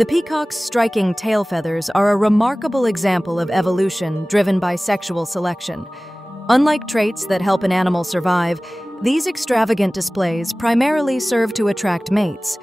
The peacock's striking tail feathers are a remarkable example of evolution driven by sexual selection. Unlike traits that help an animal survive, these extravagant displays primarily serve to attract mates.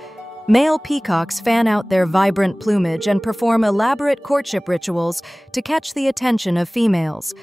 Male peacocks fan out their vibrant plumage and perform elaborate courtship rituals to catch the attention of females.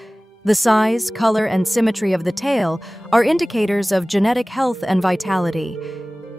The size, color, and symmetry of the tail are indicators of genetic health and vitality.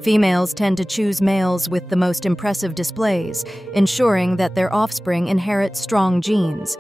Females tend to choose males with the most impressive displays, ensuring that their offspring inherit strong genes.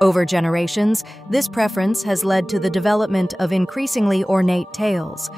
Over generations, this preference has led to the development of increasingly ornate tails.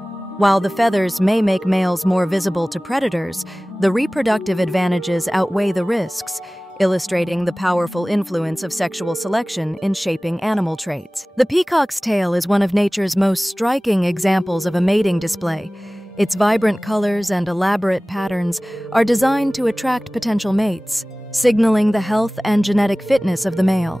While the feathers may make males more visible to predators, the reproductive advantages outweigh the risks, illustrating the powerful influence of sexual selection in shaping animal traits. The peacock's tail is one of nature's most striking examples of a mating display. Its vibrant colors and elaborate patterns are designed to attract potential mates, signaling the health and genetic fitness of the male.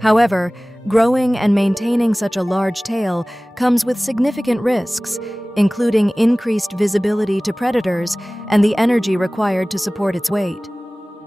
However, growing and maintaining such a large tail comes with significant risks, including increased visibility to predators and the energy required to support its weight.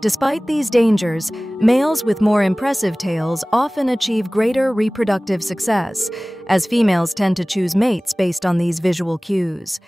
Despite these dangers, males with more impressive tails often achieve greater reproductive success, as females tend to choose mates based on these visual cues.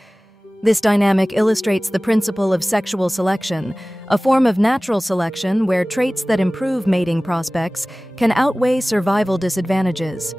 This dynamic illustrates the principle of sexual selection, a form of natural selection where traits that improve mating prospects can outweigh survival disadvantages.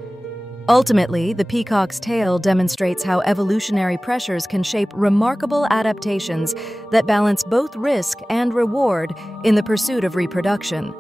Ultimately, the peacock's tail demonstrates how evolutionary pressures can shape remarkable adaptations that balance both risk and reward in the pursuit of reproduction.